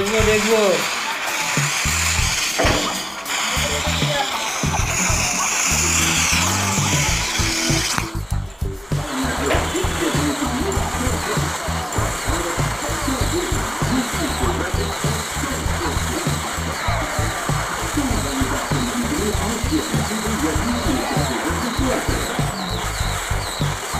Valeu, meu amigo.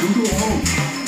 You go home.